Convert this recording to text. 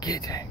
Kidding.